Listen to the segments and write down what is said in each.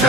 Shri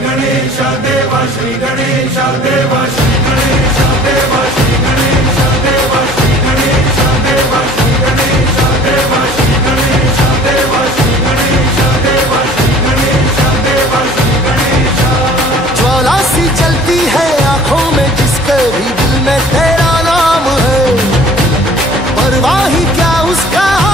Ganesha, Deva Shri Ganesha, Deva Shri Ganesha,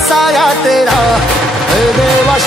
साया तेरा। देवा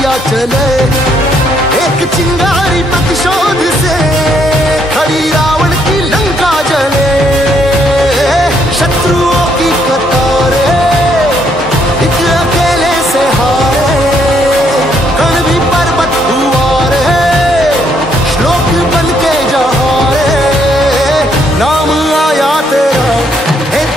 दिया चले। एक चिंगारी प्रतिशोध से खड़ी राव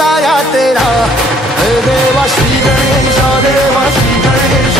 साया तेरा देवा श्री गणेश देवा श्री गणेश